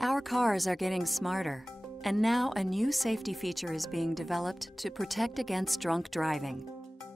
Our cars are getting smarter, and now a new safety feature is being developed to protect against drunk driving.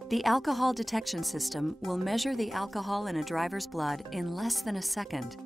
The alcohol detection system will measure the alcohol in a driver's blood in less than a second.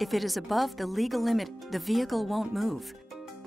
If it is above the legal limit, the vehicle won't move.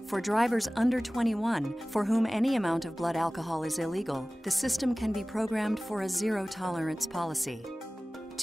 For drivers under 21, for whom any amount of blood alcohol is illegal, the system can be programmed for a zero tolerance policy.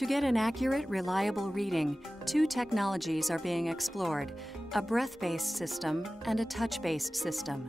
To get an accurate, reliable reading, two technologies are being explored a breath based system and a touch based system.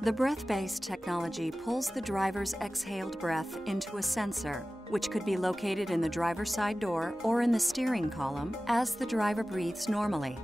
The breath based technology pulls the driver's exhaled breath into a sensor, which could be located in the driver's side door or in the steering column as the driver breathes normally.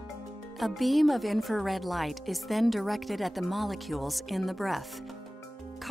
A beam of infrared light is then directed at the molecules in the breath.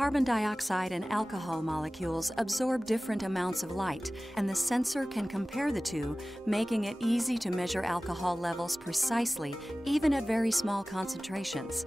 Carbon dioxide and alcohol molecules absorb different amounts of light, and the sensor can compare the two, making it easy to measure alcohol levels precisely, even at very small concentrations.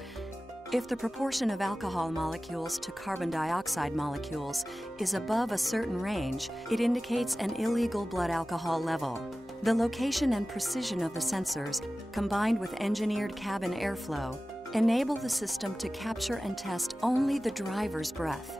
If the proportion of alcohol molecules to carbon dioxide molecules is above a certain range, it indicates an illegal blood alcohol level. The location and precision of the sensors, combined with engineered cabin airflow, enable the system to capture and test only the driver's breath.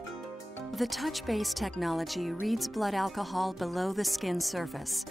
The touch based technology reads blood alcohol below the skin surface.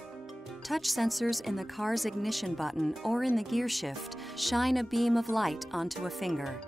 Touch sensors in the car's ignition button or in the gear shift shine a beam of light onto a finger.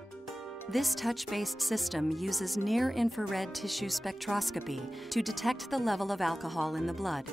This touch based system uses near infrared tissue spectroscopy to detect the level of alcohol in the blood.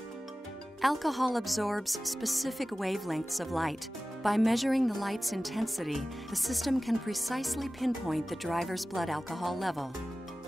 Alcohol absorbs specific wavelengths of light. By measuring the light's intensity, the system can precisely pinpoint the driver's blood alcohol level.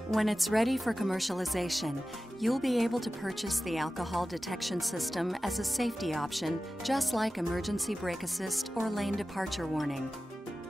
When it's ready for commercialization, you'll be able to purchase the alcohol detection system as a safety option, just like emergency brake assist or lane departure warning.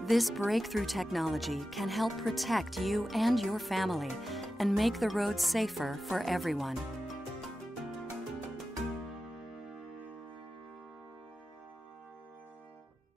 This breakthrough technology can help protect you and your family and make the roads safer for everyone.